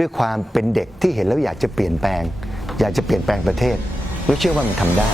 ด้วยความเป็นเด็กที่เห็นแล้วอยากจะเปลี่ยนแปลง อยากจะเปลี่ยนแปลงประเทศและเชื่อว่ามันทำได้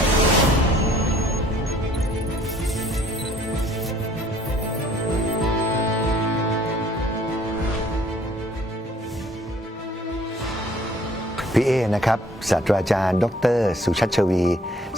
พี่เอนะครับศาสตราจารย์ ดร สุชัชวี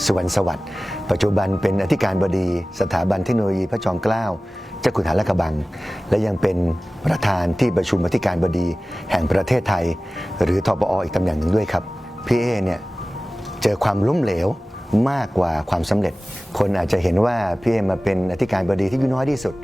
สุวรรณสวัสดิ์ปัจจุบันเป็นอธิการบดี สถาบันเทคโนโลยีพระจอมเกล้าเจ้าขุนหาลาดกระบัง และยังเป็นประธานที่ประชุมอธิการบดีแห่งประเทศไทย หรือทปออีกตำแหน่งหนึ่งด้วยครับพี่เอเนี่ยเจอความล้มเหลวมากกว่าความสำเร็จ คนอาจจะเห็นว่าพี่เอมาเป็นอธิการบดีที่ยุ่น้อยที่สุด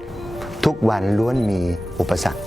ทุกวันล้วนมีอุปสรรค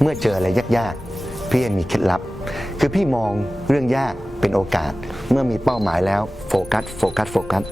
เมื่อเจออะไรยากๆ พี่เอมีเคล็ดลับ คือพี่มองเรื่องยากเป็นโอกาส เมื่อมีเป้าหมายแล้วโฟกัสโฟกัสโฟกัส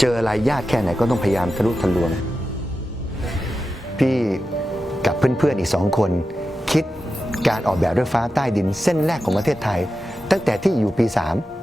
เจออะไรยากแค่ไหนก็ต้องพยายามทะลุทะลวง พี่กับเพื่อนๆอีกสองคน คิดการออกแบบรถไฟฟ้าใต้ดินเส้นแรกของประเทศไทย ตั้งแต่ที่อยู่ปี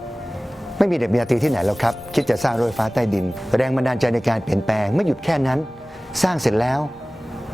3 ไม่มีเด็กมีอาตรีที่ไหนแล้วครับ คิดจะสร้างรถไฟฟ้าใต้ดิน แรงบันดาลใจในการเปลี่ยนแปลงไม่หยุดแค่นั้น สร้างเสร็จแล้ว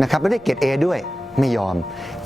นะครับไม่ได้เกรดเอด้วยไม่ยอม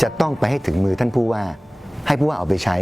จะต้องไปให้ถึงมือท่านผู้ว่า ให้ผู้ว่าเอาไปใช้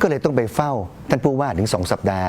ก็เลยต้องไปเฝ้าท่านผู้ว่าถึง2สัปดาห์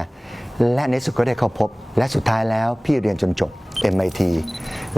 และในสุดก็ได้เข้าพบ และสุดท้ายแล้วพี่เรียนจนจบ MIT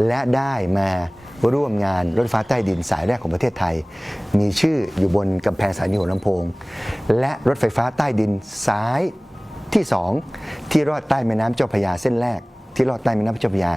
และได้มาร่วมงานรถไฟฟ้าใต้ดินสายแรกของประเทศไทย มีชื่ออยู่บนกำแพงสถานีหัวลำโพง และรถไฟฟ้าใต้ดินสายที่2ที่รอดใต้แม่น้ำเจ้าพระยาเส้นแรก ที่รอดใต้แม่น้ำเจ้าพระยา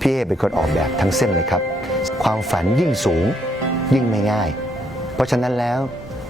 พี่เอเป็นคนออกแบบทั้งเส้นเลยครับ ความฝันยิ่งสูงยิ่งไม่ง่าย เพราะฉะนั้นแล้ว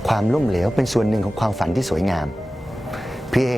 ความล้มเหลวเป็นส่วนหนึ่งของความฝันที่สวยงาม พี่เอ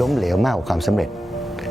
ล้มเหลวมากกว่าความสำเร็จ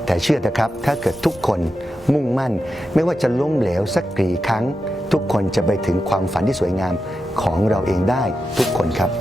แต่เชื่อเถอะครับ ถ้าเกิดทุกคนมุ่งมั่น ไม่ว่าจะล้มเหลวสักกี่ครั้ง ทุกคนจะไปถึงความฝันที่สวยงามของเราเองได้ทุกคนครับ